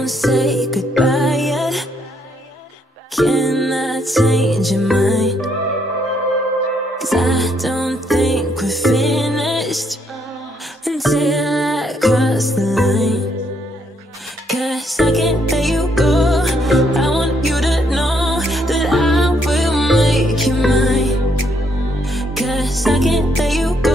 don't say goodbye yet. Can I change your mind?